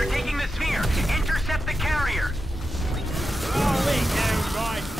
They're taking the sphere. Intercept the carrier. Oh, wait, right.